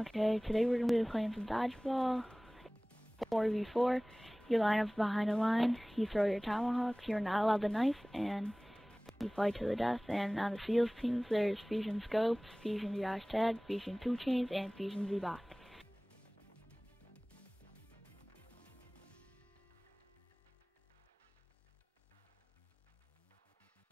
Okay, today we're gonna be playing some dodgeball, 4v4. You line up behind a line, you throw your tomahawks, you're not allowed the knife, and you fight to the death. And on the SEALs teams, there's Fusion Scopes, Fusion Josh Tag, Fusion Two Chains, and Fusion Zebok.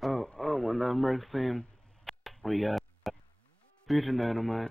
Oh, oh, on the Merc team, we got Fusion Dynamite,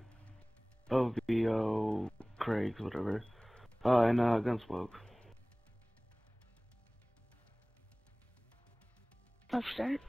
OVO, Craig's, whatever, uh, and uh, Gunsmoke. Let's start.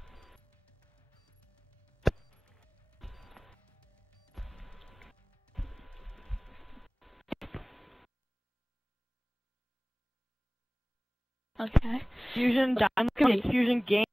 Okay. Fusion Dynamic, Fusion Game.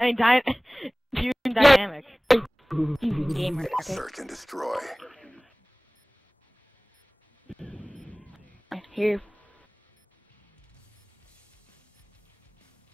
I mean, dy Fusion Dynamic. Fusion Gamer. Okay. Search and destroy. Here.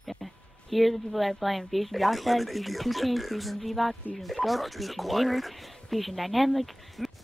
Yeah. Here are the people that are playing Fusion Josh Fusion Two Chains, objectives. Fusion Zebok, Fusion Charges Fusion. Gamer, Fusion Dynamic,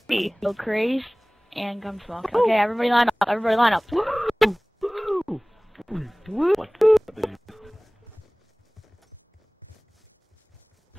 Me. Go Craze, and Gunsmoke. Okay, everybody line up. Everybody line up. What the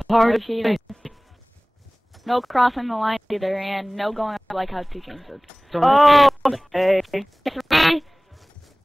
No cheating. No crossing the line either, and no going up like how Two Chains did. Oh, hey. Three,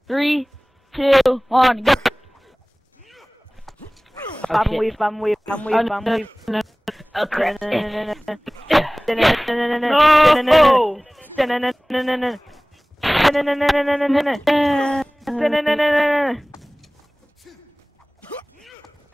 three, two, one, go. Bum weave, bum weave, bum weave, bum weave. Okay. No!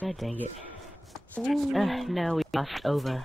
God dang it. Uh, no, we lost over.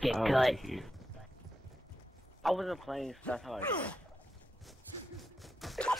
Get Oh, cut. here. I wasn't playing, so that's how I know.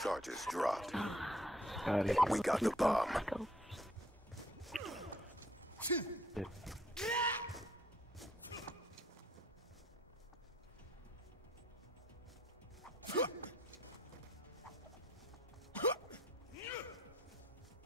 Charges dropped. Got it. We got the bomb.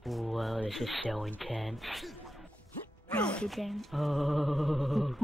Whoa, this is so intense. No, Two Chains. Oh.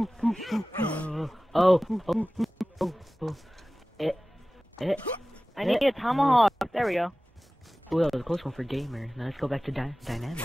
oh. Oh. Oh. Oh. Oh. Eh. Eh. I need a tomahawk. There we go. Well, it was a close one for gamer. Now let's go back to dy dynamic.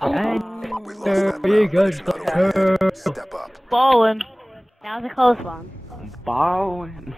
Alright. We lost that round. It's not over. Step up. Ballin'. That was a close one. Ballin'.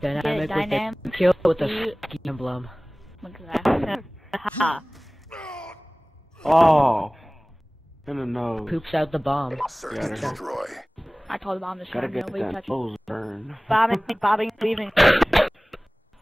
Dynamic with dynamic. the kill with the You- ski emblem. Look at that. Ha. Oh. In the nose. Poops out the bomb. Search and destroy. I told the bomb to Gotta shot. get Nobody that touched it. nose burn. Bobbing, bobbing, weaving.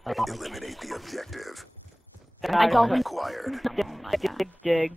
Oh, Eliminate the objective. I told him. Acquired. Oh my Dig, dig, dig.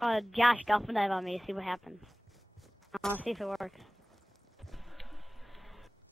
Uh, Josh, dolphin dive on me to see what happens. I want to see if it works.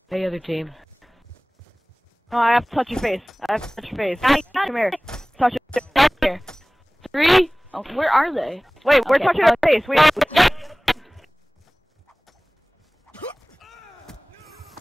hey, other team. No, I have to touch your face. I have to touch your face. Guys, Come here. Touch it. Here. Three. Oh, where are they? Wait, we're Okay, touching your face. Wait. wait.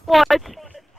What?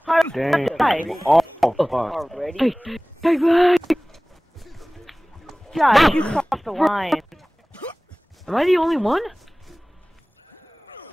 How did Dang. that die? Oh, fuck. Already? Hey, back! Josh, you crossed the line. Am I the only one?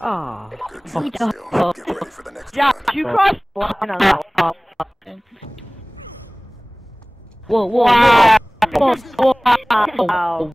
Ah. Good Oh, job, still. Get ready for the next Josh, you crossed the line on that one. Whoa, whoa, whoa, whoa, Wow.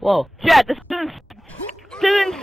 whoa. Jet, this isn't. This isn't.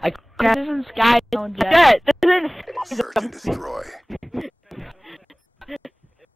I This isn't Sky Zone Jet. Jet, this isn't. Search and destroy.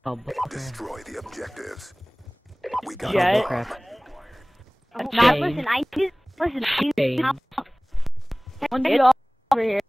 Oh, Destroy the objectives. We got Jet. crap. Now, listen, I need, listen, I Shane. help. All over here,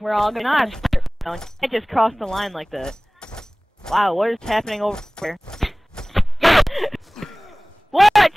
we're all gonna I just crossed the line like that. Wow, what is happening over here? what?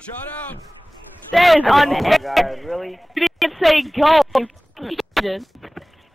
Shut out. That is Oh my god, really? You didn't say go. did.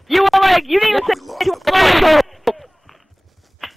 You were like, you didn't even say the bomb. go.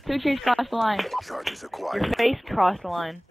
Two Chains crossed the line. Charges Your face crossed the line.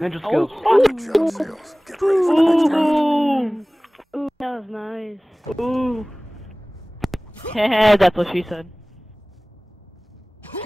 Ninja skills. Ooh. Ooh, that was nice. Ooh. Heh, that's what she said.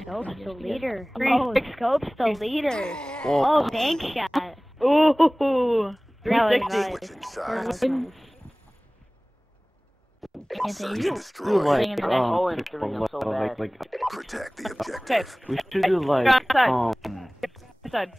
Scope's the leader. Three, Oh, six, Scope's the leader. Oh, Oh, bank shot. Ooh. That 360. nice. That was Win. nice. Anthony, you you like Singing the um, Oh, and people three, I'm so like bad. like Okay, we should do like outside. um side.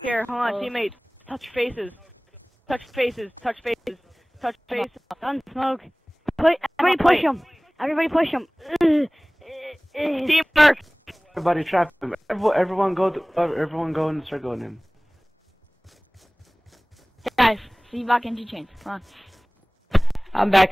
Here, hold on, Oh. teammates. Touch faces. Touch faces. Touch faces. Touch faces. Gun smoke. Put, everybody push him. Everybody push him. Teamwork. everybody trap him. Everyone, everyone go to, uh, everyone go and start going in. guys, see you back into chains. Come on. I'm back.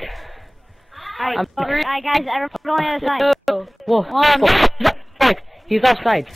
Alright, I'm- oh, alright, guys, everyone go on the other side. Two, Whoa. one. whoa. He's offside.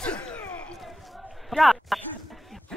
He's offside. Josh.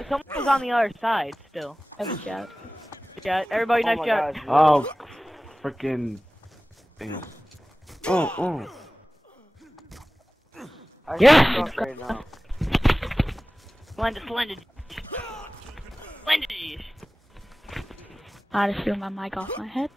Someone's on the other side still. Every shot. Yeah, everybody Oh nice my job. God, Oh, freaking. Damn. Oh, oh. I Yeah. suck right now. Splendid, splendid. Splendid. I just threw my mic off my head.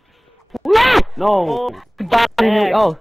No. Oh, Goodbye. Oh,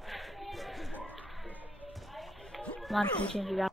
Come on, two chains, you got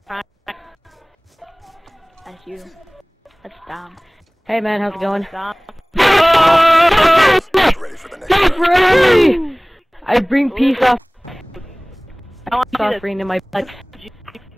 That's you. That's Dom. hey man, how's it going? stop. Free! I bring peace off I want to see this. offering in my butt.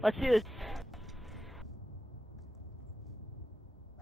Let's do this.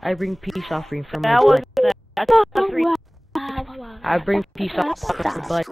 I bring peace offering from my That was butt. that's oh, three. I bring peace offering from my butt.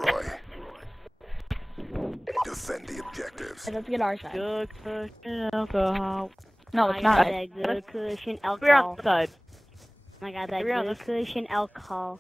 Defend the objectives. Let's get our side. Good cushion alcohol. No, I it's got not. that good cushion We're on the side. I got that We're on good cushion alcohol.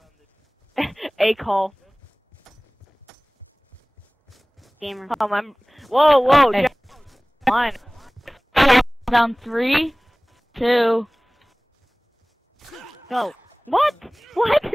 A call. Gamer. Um, I'm. Whoa, whoa. Hey. Jeff. Line. Down three, two. Go. What? What?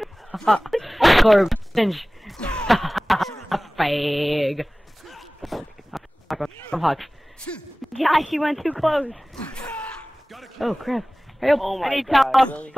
Score revenge. Fag. I'm Hawks. Josh, you went too close. Oh crap. Help! Oh I need god, top really?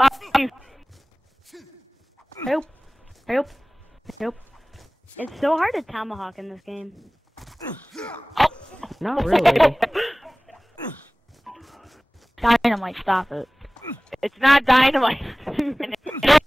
Help! Help! Help! It's so hard to tomahawk in this game. Not really. Dynamite, stop it. It's not dynamite.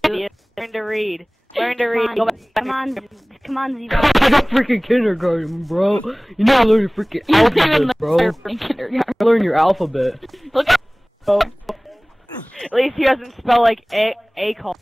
Idiot. Learn to read. Learn to read. Come on, come on, come on, Zero. I got freaking kindergarten, bro. You never learn your freaking You didn't even alphabet, bro. learn in kindergarten. Learn your alphabet. Look at At least he doesn't spell like a a call.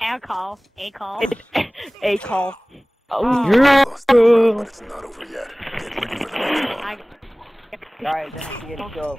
A call. A call. A call. oh, Yeah. But it's not over yet. Get ready for the next one. Alright, then I can get a kill.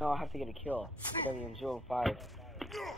No, I have to get a kill. WM05.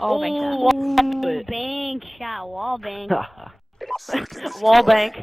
Oh, thanks. Ooh, Ooh, bank shot, wall bank. Wall bank.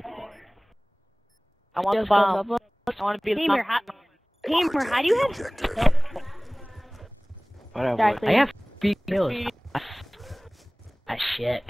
I want the bomb. goes up. I want to be the Gamer, bomb. how, Gamer, how do you have? Objective. Whatever. Exactly. I have three kills. Ah, shit.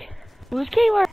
Who's KYR?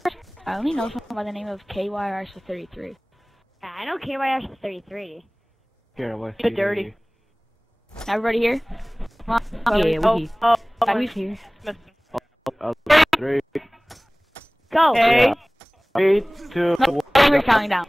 I only know someone by the name of KYR 33. I know KYS is 33. Here, what's Keep it dirty. Everybody here? Come on. Yeah, Oh, we. oh, Who's here? Uh, three, Go. Hey. three, two, No, one. we're counting down.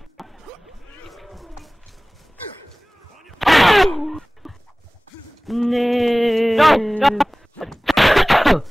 No. Go, go.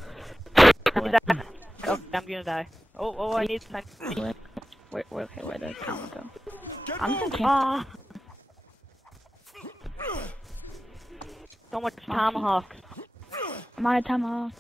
I'm. Oh, I'm gonna die. Oh, oh, I need time. Where, where, okay, where the count go? I'm just gonna camp. So much tomahawks. I'm time off.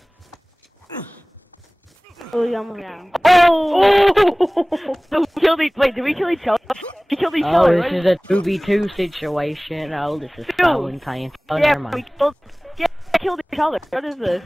oh, you almost got. Oh! so we killed each. Wait, did we kill each other? We killed each Oh, other. this is a 2v2 situation. Oh, this is Dude. Valentine. Oh, yeah, never we killed. Yeah, we killed each other. What is this?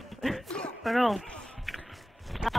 I know.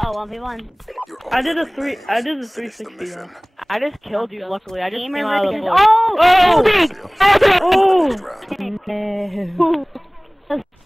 Oh, one v one. You're I did a three. I did a 360 though. I just killed you. Luckily, I just Gamer came out of the versus. blue. Oh! Oh! Round. Oh! Oh! No.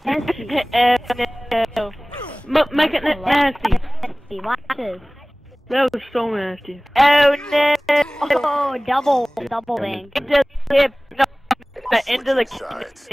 Nasty. Eh, no. Make it nasty. Nasty. Watch this. That was so nasty. Oh no! Oh, double, double bang. Into the hip. No, the into the Sides.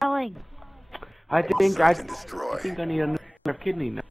Selling. I think I, Search destroy. I think I need another kidney now.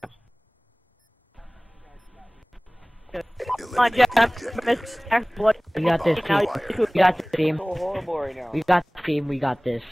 on Eliminate the Jeff. objectives. Miss Blood. We got this team. We got this team. so horrible right now. We got this team. We got this.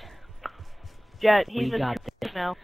Jet. We He's a got this. now.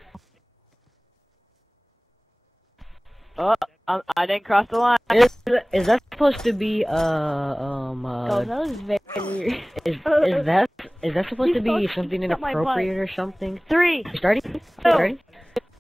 Oh, I, I didn't cross the line. Is, is that supposed to be uh um Uh, Oh, that was very weird. is is that is that supposed to be You something got my butt. inappropriate or something? Three. We starting? Two. Starting?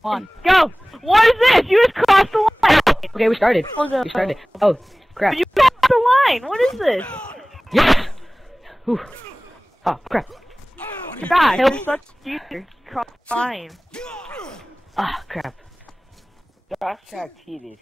One. Go. What is this? You just crossed the line. Okay, we started. We started. Oh crap! But you crossed the line. What is this? Yes. Whew. Oh crap! Gosh, you're such a cheater. Cross the line. Ah crap! Josh got cheated.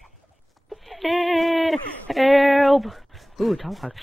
Help! Ooh, tomahawks.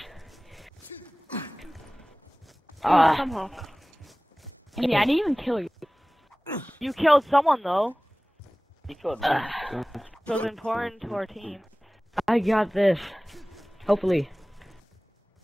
Ah, Somehow. Yeah, I didn't even kill you. You killed someone though. You killed me. ah, So it's important to our team. I got this. Hopefully.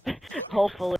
Hopefully.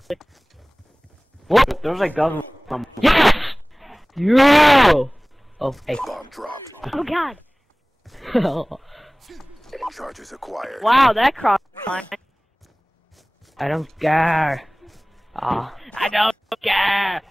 There's like dozens of them. Yes! Yo! Oh, hey. Bomb dropped. Oh God. Charges acquired. Wow, that crossed the line. I don't care. Ah, I don't care.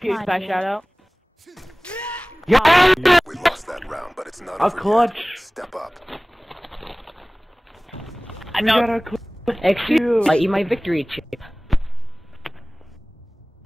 Huge Come by on, dude. shout out. yeah! We lost that round, but it's not A over clutch. yet. Step up. I We don't got a cl- Excuse I eat my victory chip.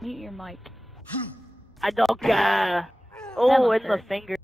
Mute your mic. I don't care. Oh, in the finger.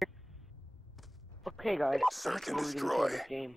Okay, guys. Search and destroy. play game.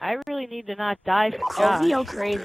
I really need to not die from Oh, Josh. Leo crazy.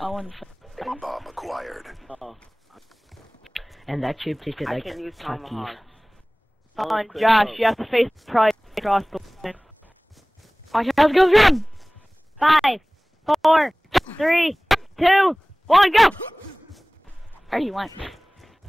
Oh, and Bomb acquired. Oh, And that chip tasted like can use Takis. Come on, Josh, you have to face probably across the line. watch out, go run! Five, four, three, two, one, go! Already went.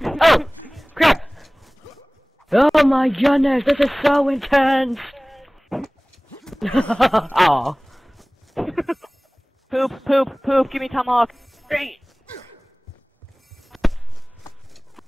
Oh! Crap! Oh my goodness, this is so intense! oh. Poop, poop, poop, give me tomahawk. Great. I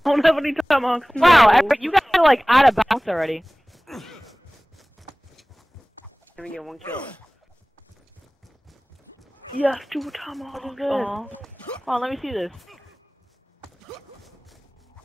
don't have any tomahawks. Wow, no. every- you guys are like out of bounds already. Can we get one kill? Yes, two tomahawks. Good. Aw. Hold on, let me see this.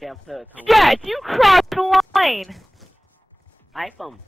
Okay, I'll play with tomahawk. Yes, you crossed the line! Hype 'em.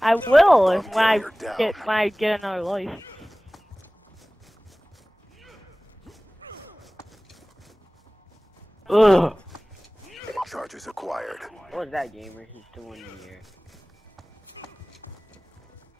I will if when I down. get when I get another life. Ugh. Charges acquired. What was that gamer? He's still in here.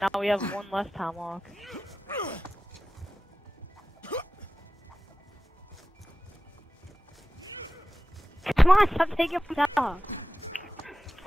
Now we have one less tomahawk. Come on, stop taking my dog.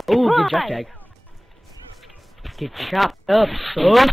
Oh, Come good job, on. Jag. Get chopped up, son!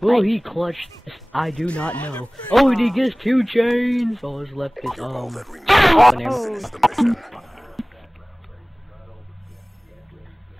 Will he clutch this? I do not know. Oh, and he gets two chains! All his left is, All um... that Oh. is the.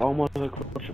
Almost a clutch.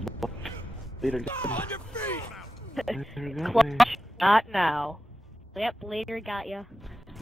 Leader got Clutch. Not now. Yep, later got ya.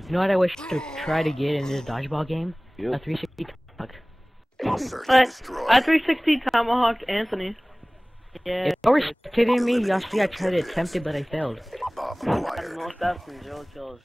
You know what I wish to try to get in this dodgeball game? A 360 tomahawk. Search But and destroy. I 360 tomahawked Anthony. Yeah. If you were kidding me, y'all see I tried to attempt it, but I failed. Bomb I have acquired. no deaths and zero kills.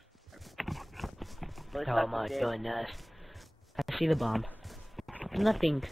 Oh my okay. goodness. I see the bomb. Nothing.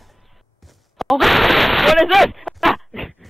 Oh, what is this?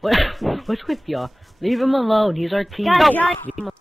What? What's with y'all? Leave him alone. He's our team. God, God.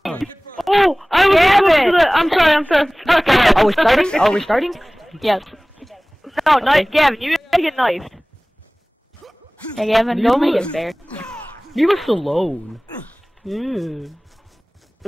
Leave. Oh, I was Damn close to it. the. I'm sorry. I'm sorry. I'm sorry. Oh, we're starting? Are we're starting? Yes. No, knife, Gavin, you gotta get knifed. Hey, Gavin, go make it fair. Leave us alone. Mm.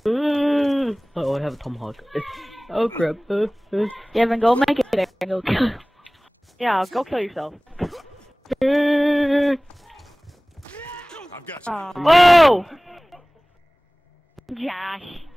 Uh, oh, I have a tomahawk. Oh crap. Uh, uh, Gavin, go make it fair. Go kill. Yeah, go kill yourself. uh. Whoa! Josh.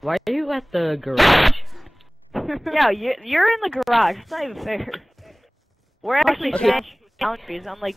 Why are you at the garage? yeah, you, you're in the garage. It's not even fair. We're actually Okay. finished. boundaries. I'm like,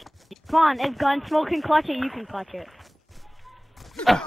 Come on, if Gunsmoke can clutch it, you can clutch it. nope.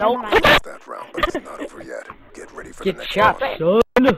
Never mind. Lost that round, but it's not over yet. Get ready for Get the next shot, one. son.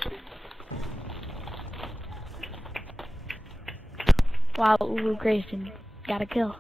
Wow, Luke Grayson got a kill.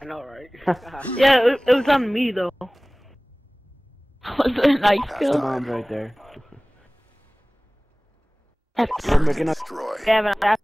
I know, right? Yeah, it, it was on me though. Was it a nice The kill? bomb's right there. That's We're Search making and a destroy. Gavin, I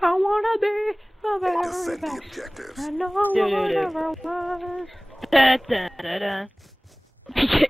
I wanna be the very Defend the best. objectives. I know Do, I do, do. never was. da, da, da, da.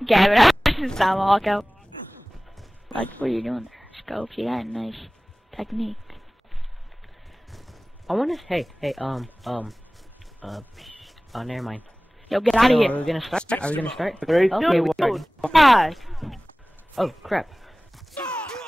Gavin, I just tomahawk out. Like, what are you doing there? Scopes, you got a nice technique. I wanna hey, hey, um, um, uh, psh, oh, never mind. Yo, get out of So, here. Are we gonna start? Are we gonna start? Three, Okay, two, we- one. Ah, Oh, crap.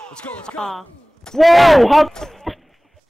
Let's go, Uh, Whoa! How?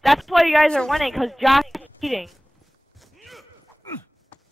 that's why you guys are winning, because Josh is cheating.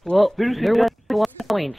Well, Did you they're winning by one point.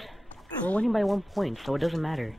We're winning by one point, so it doesn't matter.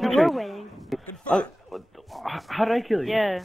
no, we're winning. Uh, how did I kill you? Yeah.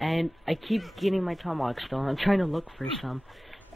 And I keep getting my tomahawk still, I'm trying to look for some.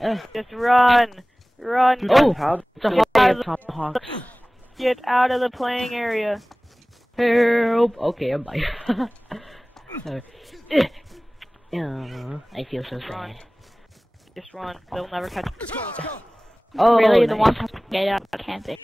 Eh, Just run. Run. Oh! How? it's a Yeah. holiday of tomahawks. Get out of the playing area. Help! Okay, I'm by. Eh. Uh, I feel so Run. sad. Just run. They'll never catch Oh, really, the nice. one time get out camping.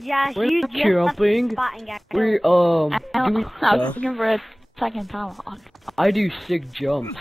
Yeah, We're you just left the jumping. spot and We're killed. um I, know, doing I was looking for a second tomahawk. I do sick jumps.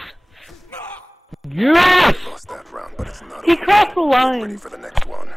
Yes! Lost that round, but it's not He over crossed the yet. Ready line. for the next one.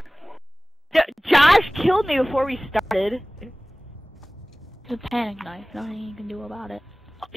J- Josh killed me before we started. It's a panic knife. Nothing you can do about it.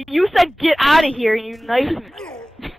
You said get out of here and you knifed me.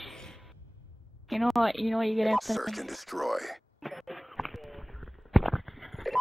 you know what? You know what you get after. Search and destroy.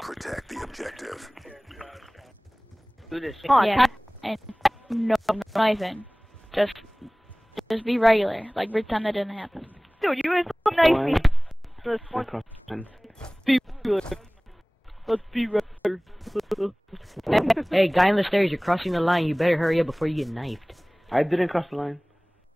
Protect the objective. Do this. Come on, Yeah, and no, no knifing. Just, just be regular. Like pretend that didn't happen. dude, you was so nice One. one, Across the line. be good. Let's be right. Hey, guy on the stairs, you're crossing the line. You better hurry up before you get knifed. I didn't cross the line.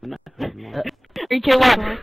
I'm not crossing the line. Three, two, one.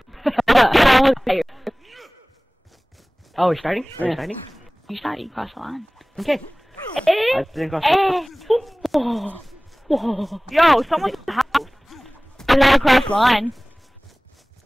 oh, we're starting? Are we Yeah. starting? You shot. You crossed the line. Okay. Eh? I didn't cross the eh? line. Whoa. Whoa. Yo, someone's in the house. You gotta cross the line.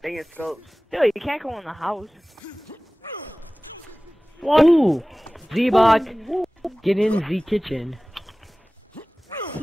Dang it, scopes. Dude, you can't go in the house. Ooh. Z-Bot. Get in Z kitchen.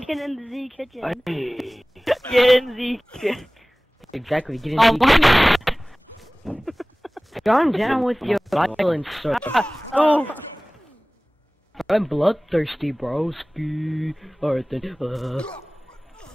Get in the Z kitchen. Hey. Get in Zeke. Exactly, get in Oh, Z one. Calm down with your violence, sir. Oh, I'm bloodthirsty, broski. Alright then. Uh,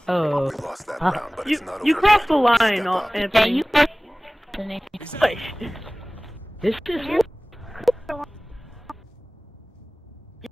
oh. We lost that Huh? round, but You it's not you over crossed the line, Step uh. Yeah, Anthony. you crossed the name. push. This is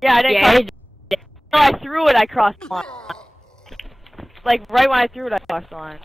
Yeah, I didn't Yeah, cross. No, I threw it. I crossed the line. Like right when I threw it, I crossed the line.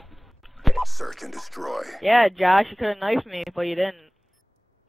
Search and destroy. Yeah, Josh, you could have knifed me, but you didn't.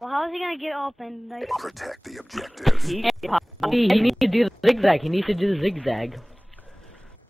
Well, how is he gonna get up and like? Protect the objective. He, He, he needs to do the zigzag. He needs to do the zigzag.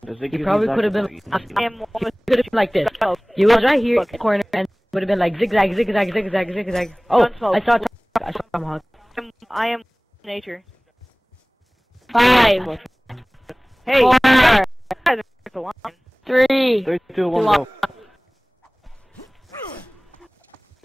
The He probably could have been. actually- I am one with Could have been like this. He was right here in the corner and would have been like zigzag, zigzag, zigzag, zigzag. Oh, Gunsmoke. I saw. Tom- I saw Tomahawk. I am nature. Five, Hey, four, you guys are three. Three, two, one, Two, go.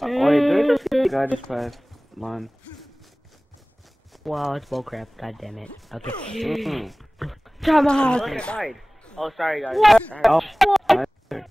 Oh, wait, there's a guy just passed line. Wow, it's bullcrap. God damn it. Okay. Mm. Tomahawk. Look, I died. Oh, sorry, guys. What? Sorry. Oh,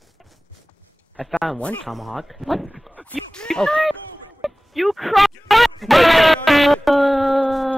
I found one tomahawk. What? Oh. You crossed.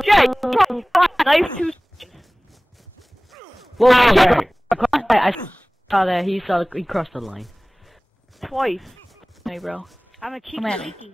Jay, you crossed knife two. Whoa, yeah. I, I saw that. He saw. He crossed the line. twice. Hey, bro. I'm a cheeky Come at cheeky.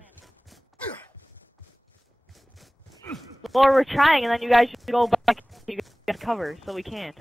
Well, we're trying, and then you guys should go back. You got cover, so we can't.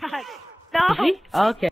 God. You No. see? Okay.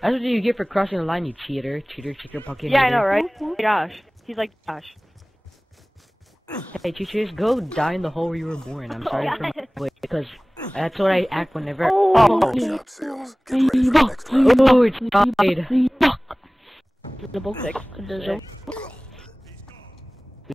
That's what you get for crossing the line, you cheater. Cheater, cheater, pumpkin. Yeah, I know, right? Josh. He's like Josh. Hey, cheaters, go die in the hole where you were born. I'm sorry for my voice, because That's what I act whenever. Oh, Top sales. Get ready for the next round. Oh, it's died. Double six. Deserve-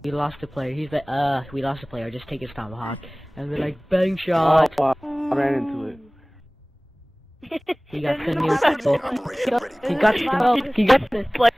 We lost a player. He's like, uh, we lost a player. Just take his tomahawk. And we're like, bang shot. Oh, I ran into it. He got the new. Operation ready. He got the. He got the.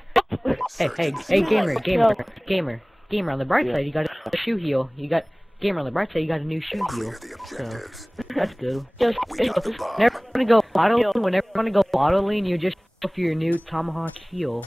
Hey, hey, hey, gamer, gamer, gamer, gamer. On the bright side, you got a shoe heel. You got gamer on the bright side. You got a new shoe heel. Clear the objectives. That's good. Just We got the bomb. Whenever you wanna go auto, whenever you wanna go auto lane, you just go for your new tomahawk heel.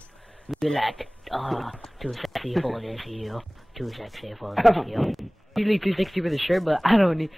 Be like, ah, too sexy for this heel. Too sexy for this heel. Usually 260 for the shirt, but I don't need.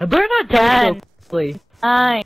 I better not die so quickly. Nine,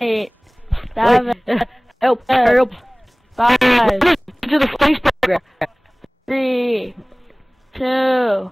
eight, seven, Wait, help, help. five, To the space program. three, two.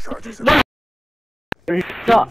Charges are So,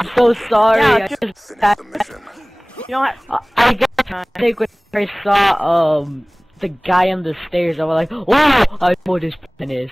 I'm so sorry. Yeah, I just mission. You don't have. I I got sick when I saw um the guy on the stairs. I was like, wow, I know what his plan is.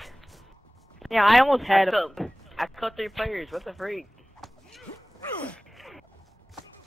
Yeah, I almost had I him. killed, I killed three players. What the freak?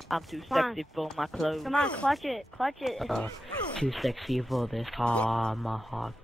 I'm too Come on. sexy for my clothes. Come on, clutch it, clutch it. Uh, too sexy for this tomahawk.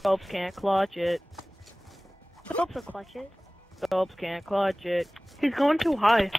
Scopes can't clutch it. Hope so, clutch it. Scopes can't clutch it. He's going too high.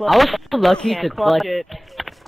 I was so lucky to clutch clutch. it.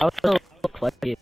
I was so clutch it.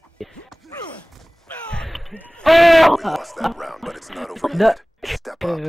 We lost that round, but it's not over No. Yet. Step up.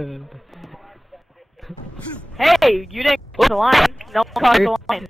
Hey, you didn't cross the line. No one crossed the line.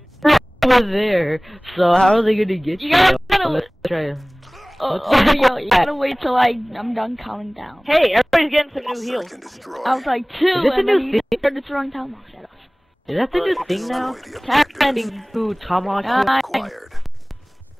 I was there, so how are they gonna get you? You gotta- Let's try. Oh, oh, yo, you gotta wait till I I'm done counting down. Hey, everybody's getting some new Search heals. I was like two, Is this a and new then you thing? started throwing tomahawks at us. Is that the new thing now? Destroy the objectives. Tomahawk. Acquired.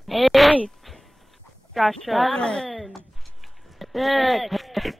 eight, Josh, shut up. seven, Seven, six, six,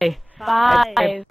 Wait, five,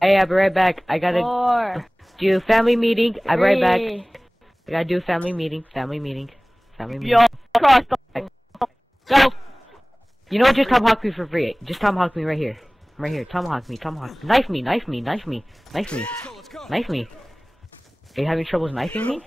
hey, I'll be right back. I gotta four, do family meeting. I'll be right back. I gotta do family meeting. Family meeting. Family meeting. Yo, crossed the go. You know what? Just tomahawk me for free. Just tomahawk me right here. Right here. Tomahawk me. Tomahawk. Knife me. Knife me. Knife me. Knife me. Knife me. Are you having troubles knifing me?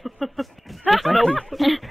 Just knife me.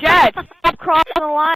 Jet, stop crossing the line.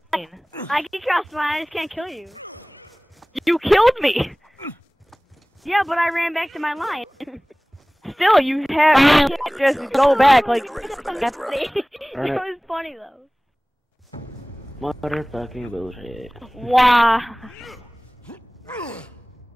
I can cross the line, I just can't kill you. You killed me. Yeah, but I ran back to my line. Still, you have you can't just go back like Get ready for the it Alright. was funny though. Motherfucking bullshit. wow.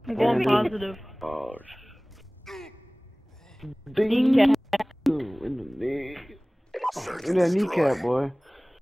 I'm going Yeah. positive. Oh, sh- Ding. Ding. In the knee. Search In and the destroy. kneecap, boy.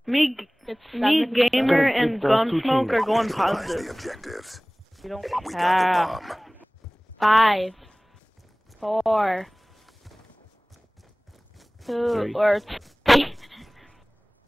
Me, It's me, gamer, and get those two Gunsmoke are going Neutralize positive. The. You don't We have. got the bomb. Five, four, two, Three. or three,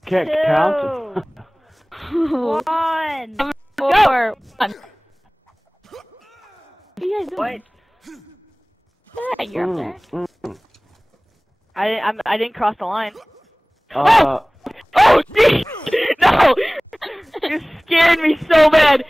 Can't Two. count. One. four, one. What are you guys doing? Yeah, you're up there. Mm, mm. I I'm, I didn't cross the line. Uh, Oh, geez. no! You scared me so bad.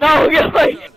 No, you're like.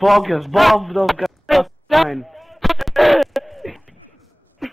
focus. Both of those guys. Fine.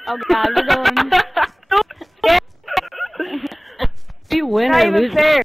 Oh god, we're going. You win Not or even lose. fair.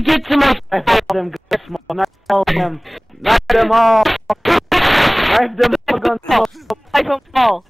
Get to my. Knife all them guys small. Knife all of them. Knife them all. Knife them all. Gun small. I from all.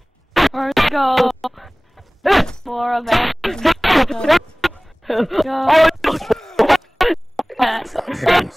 Let's go. Four of us. Go. Oh, Friends,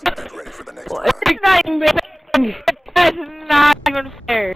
Get ready for the next round. it's not even fair. That's not even fair.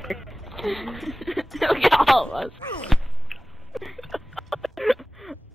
Look at all of us.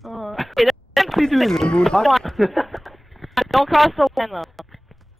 Uh, hey, What are you doing, Moonwalk? don't cross the line though.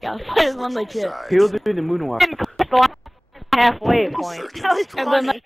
Yeah, fight is one legit. Side. he was doing the moonwalk. Didn't cross the line halfway point. That was destroy. And then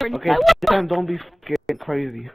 funny. Okay, this time don't be fucking crazy.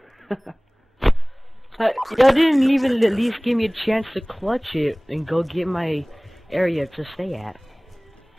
Uh, y'all didn't even at least give me a chance to clutch it and go get my area to stay at.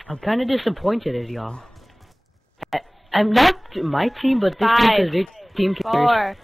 I'm kind of disappointed at y'all. I, I'm not my team, but this team Five, because their team carries. four,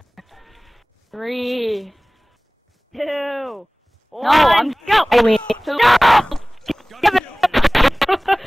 No, I'm Go. I win. two. Give it.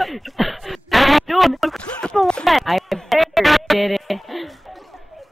Dude, across the. I barely did it.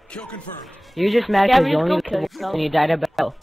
Kill confirmed. You just mad Yeah, because we you just only go kill and you died about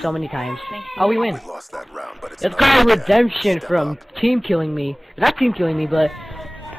so many times. Oh, we win. We lost that round, but it's It's not called over redemption Step from up. team killing me. Not team killing me, but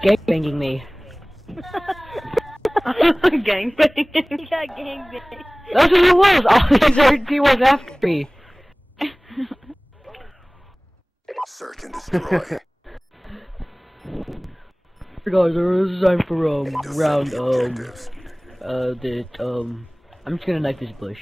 gang banging me. Gangbang. You got gangbang. That's what it was. All these other team was after me. Search and destroy. Guys, this is time for um round um objectives. uh the um. I'm just gonna knife this bush.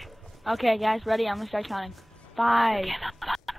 Okay, guys, ready? I'm gonna start counting. Five.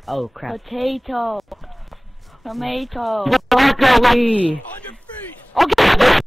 Oh crap. Potato. Tomato. Broccoli. Okay.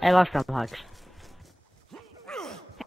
I lost tomahawks.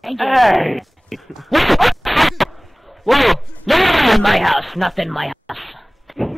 Thank you. Hey! Whoa! Not in my house. Not in my house.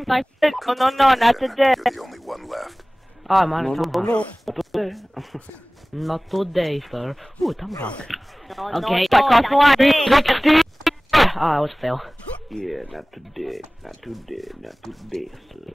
My No, no, no, not today. You're the only one left. Oh, I'm on No, a tomahawk. no. Not today. Not today, sir. Ooh, tomahawk. No, Okay. no, no, Across the line. not today. Ah, that was a fail. Yeah, not today. Not today. Not today, sir.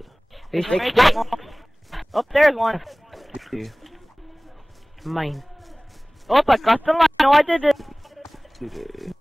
360. Oh, there's one. Yeah, Mine. Oh, I crossed the line. No, I did it. today.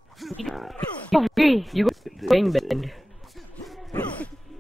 Hey, you go bang bend.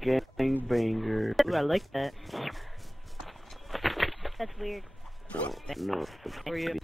Gangbanger. Ooh, I like that. That's weird. No, no. For you.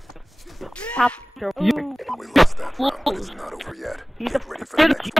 Top. We lost that round, but it's not over yet. He's Get ready for the next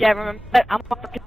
Yeah, remember that? I'm fucking.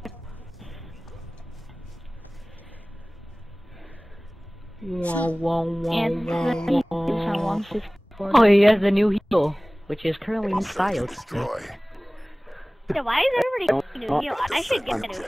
Wow, wow, wow, and wow, wow. Oh, he has the new heal, which is currently in style. and destroy. Yeah, why is everybody getting a new heal? I should get Defend the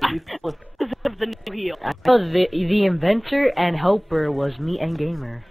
the new heal. objective. of the new heel. The the inventor and helper was me and gamer.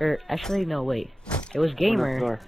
Or actually, no, wait, it was gamer. Door.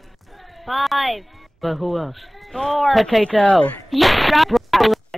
Five, But who else? four, Potato. Yeah,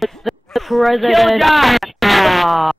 The president. Josh. Ah,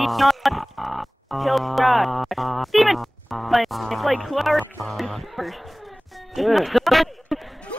He's not Kill Josh. Steven. But it's like whoever is first. Yeah.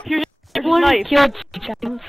Here's your One knife. killed James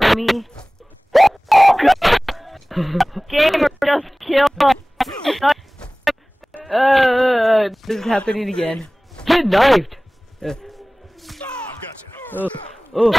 for me. Gamer just killed. Knife. Uh, this is happening again. Get knifed. Uh, oh, oh.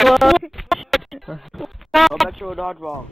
Go back to a dodgeball.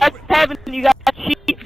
That's heaven. You got cheat.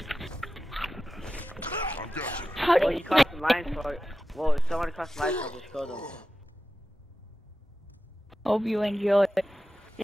How do Well, you you crossed the line for. Well, if someone crossed the line for, just go them. hope you enjoy?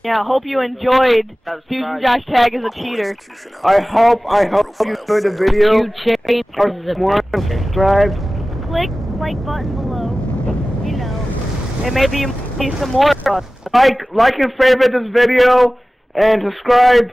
Yeah, hope you enjoyed Subscribe. using Josh Tag as a cheater. I hope, I hope you enjoyed the video. You chain Or is a more, subscribe. click like button below. You know. And maybe you might see some more. Like, like and favorite this video, and subscribe.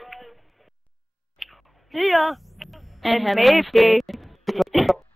See ya. And have a nice maybe.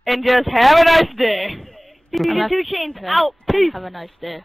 And just have a nice day. Two chains out. Peace. Have a nice day.